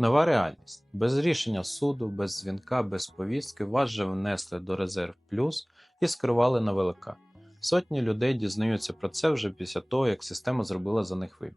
Нова реальність. Без рішення суду, без дзвінка, без повістки вас же внесли до резерв плюс і скерували на ВЛК. Сотні людей дізнаються про це вже після того, як система зробила за них вибір.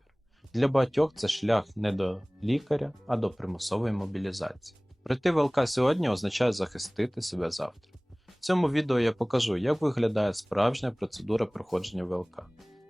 Для багатьох це шлях не до лікаря, а до примусової мобілізації. Пройти ВЛК сьогодні означає захистити себе завтра. В цьому відео я покажу, як виглядає справжня процедура проходження ВЛК,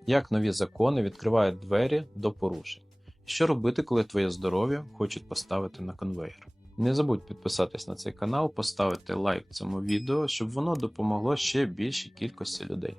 як нові закони відкривають двері до порушень, що робити, коли твоє здоров'я хочуть поставити на конвейер. Не забудь підписатись на цей канал, поставити лайк цьому відео, щоб воно допомогло ще більшій кількості людей.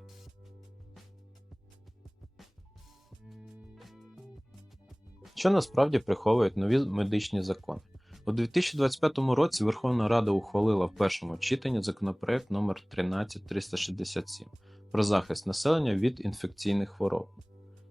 Що насправді приховують нові медичні закони? У 2025 році Верховна Рада ухвалила в першому читанні законопроект номер 13367 про захист населення від інфекційних хвороб.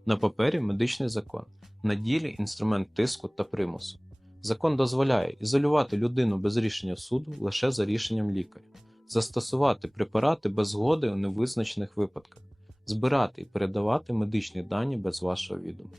На папері медичний закон, на ділі інструмент тиску та примусу. Закон дозволяє ізолювати людину без рішення суду лише за рішенням лікаря, застосувати препарати без згоди у невизначених випадках, збирати і передавати медичні дані без вашого відома,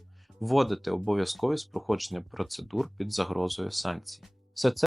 вводити обов'язковість проходження процедур під загрозою санкцій. Все це